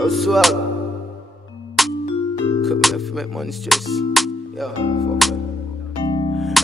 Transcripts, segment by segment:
Yo, swag. Come here for make money stress. Yeah, fuck it.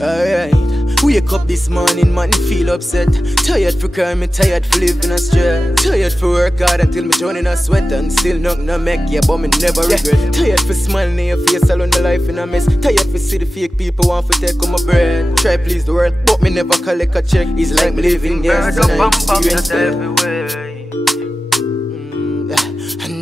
Alright, wake up this morning, man, feel upset. Tired for crime, tired for living a stress. Tired for work hard until me drown in a sweat and still nothing to make yeah, but me never regret. Tired for smiling in your face, alone the life in a mess. Tired for see the fake people want to take on my bread. Try please the world, but me never collect a check. It's like me living yesterday. Experience that.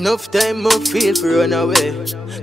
Enough time I feel for run away.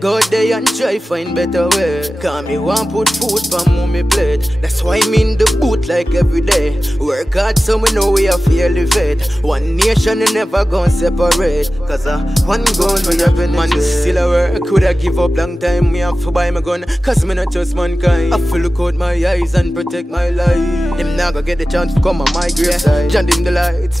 Go there and try find better way. Cause me want put food for mommy plate. That's why I'm in the boot like every day. Work hard so we know we are fairly fed. One nation and never gonna separate. Cause uh, one gun we have in Man still a work. Could I give up long time? Me have to buy my gun. Cause me not just mankind. I feel look out my eyes and protect my life. Them now gonna get the chance to come on my grave side. John dim the lights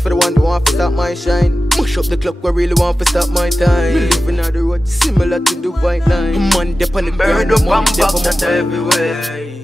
for the one who want to stop my shine. Mush up the clock, we really want to stop my time. Me living on the road, similar to the white line. Man, dip on the up man, and dip on my everywhere.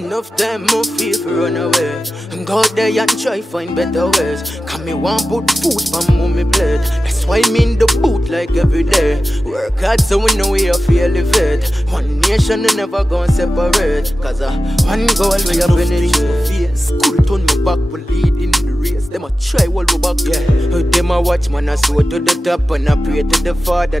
Enough time I feel for run away. And go there and try find better ways. Cause me want put food for mommy plate. That's why me in the boot like every day. Work hard so we know we are fairly fit. One nation and never gonna separate. Cause uh, one goal we have in the face School turn my back we lead in the race. Them a try hold we back. Yeah a watch man I soar to the top And I pray to the father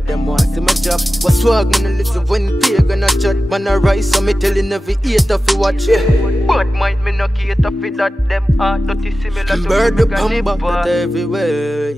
them want see my job What swag man I listen when pagan a chat Man I rise so me telling every hater fi watch yeah. But mind me no cater for that them heart dirty similar to Bird the bomb back everywhere.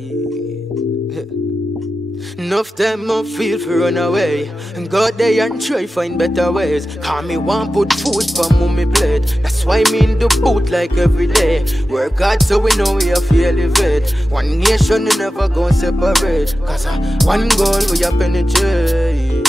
Enough time I feel for run away. And go there and try find better ways. Cause me want put food for mommy plate That's why me in the boot like every day. Work hard so we know we are fairly fit One nation we never gonna separate. Cause uh, one goal we are penetrate.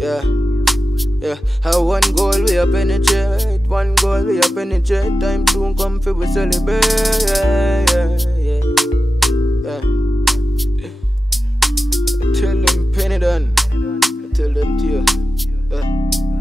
Yeah yeah, how one goal we are penetrate, one goal we are penetrate. Time soon come for we celebrate. Yeah, yeah, yeah. tell them to you.